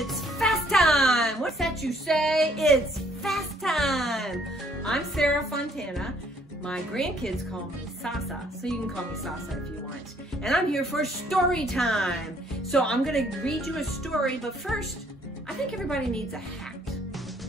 It's fast time! What's that you say? It's fast time! I'm Sarah Fontana. My grandkids call me Sasa, so you can call me Sasa if you want. And I'm here for story time. So I'm gonna read you a story, but first, I think everybody needs a hat.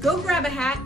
Go grab a hat.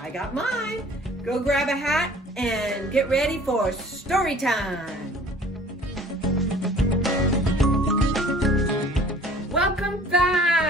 I got mine. Go grab a hat and get ready for story time.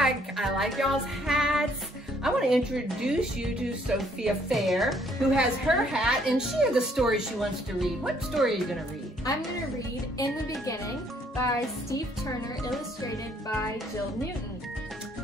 Back. I like y'all's hats. I want to introduce you to Sofia Fair, who has her hat, and she has a story she wants to read. What story are you going to read? I'm going to read In the Beginning by Steve Turner, illustrated by Jill Newton.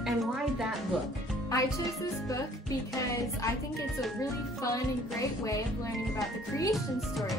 And why that book? I chose this book because I think it's a really fun and great way of learning about the creation story,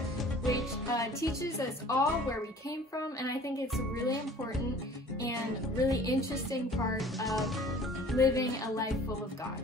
uh, teaches us all where we came from, and I think it's a really important and really interesting part of living a life full of God.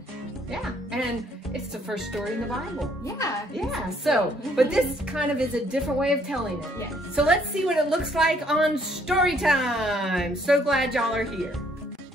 Yeah, and it's the first story in the Bible. Yeah. Yeah, so, but this kind of is a different way of telling it. Yes. So let's see what it looks like on story time. So glad y'all are here.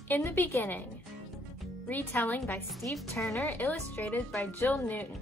In the beginning, Retelling by Steve Turner, illustrated by Jill Newton.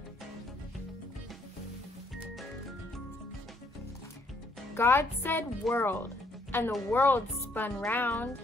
God said world, and the world spun round.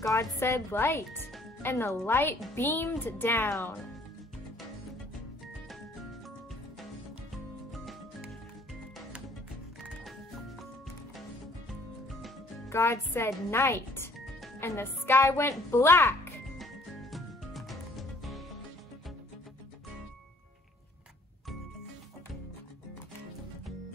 God said light, and the light beamed down. God said night, and the sky went black.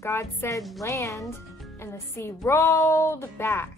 God said land, and the sea rolled back.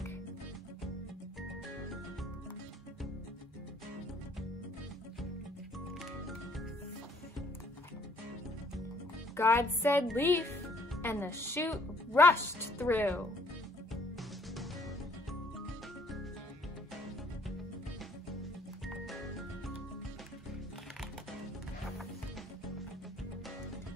God said leaf, and the shoot rushed through.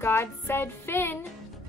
God said fin,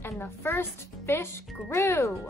and the first fish grew.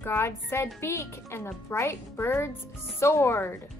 God said beak, and the bright birds soared.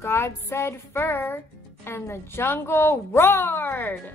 God said fur, and the jungle roared.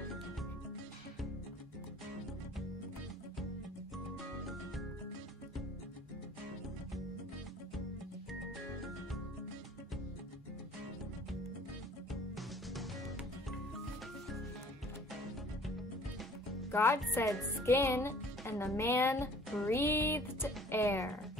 God said skin, and the man breathed air.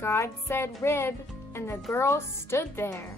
God said rib, and the girl stood there.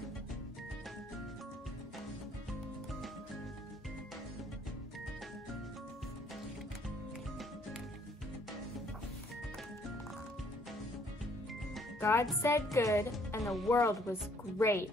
God said good, and the world was great.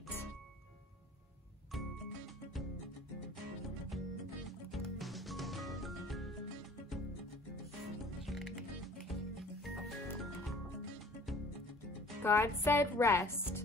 God said rest,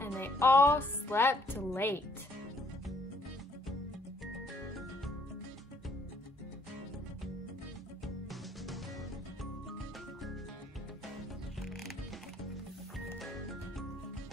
and they all slept late.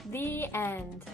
The end.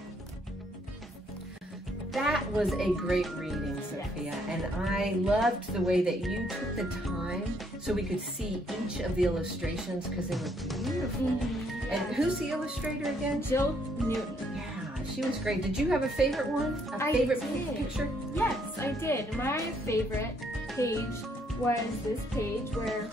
That was a great reading, Sofia, yes. and I loved the way that you took the time so we could see each of the illustrations because they were beautiful. Mm -hmm. And who's the illustrator again? Jill Newton. Yeah, she was great. Did you have a favorite one? A I favorite did. picture? Yes, I did. My favorite page was this page where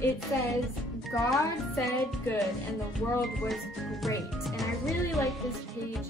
it says, God said good and the world was great. And I really like this page,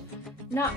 not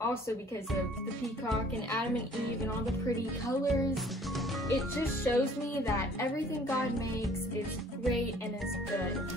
also because of the peacock and Adam and Eve and all the pretty colors. It just shows me that everything God makes is great and is good.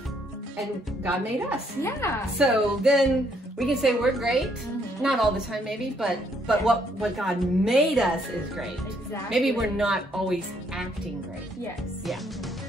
And God made us. Yeah. So then we can say we're great. Mhm. Not all the time maybe, but but what what God made us is great. Exactly. Maybe we're not always acting great. Yes. Yeah.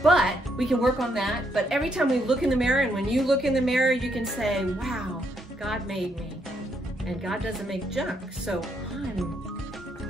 But we can work on that. But every time we look in the mirror, and when you look in the mirror, you can say, wow, God made me. And God doesn't make junk. So I'm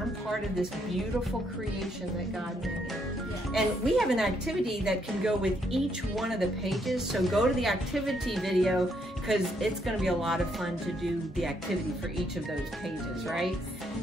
I'm part of this beautiful creation that God made. And we have an activity that can go with each one of the pages. So go to the activity video because it's going to be a lot of fun to do the activity for each of those pages, right?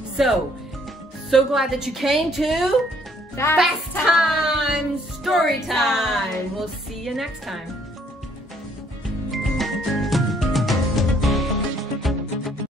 So, so glad that you came to Fast Fast Time Story Time. We'll see you next time.